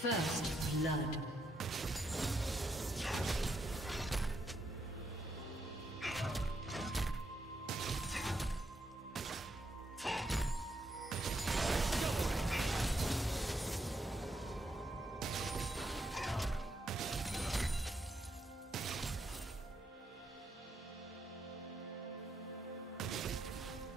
First blood.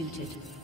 Executed.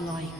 Godlike.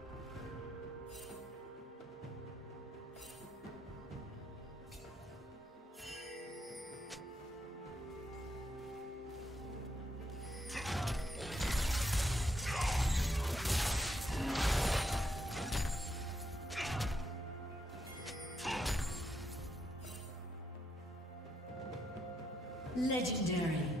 Legendary.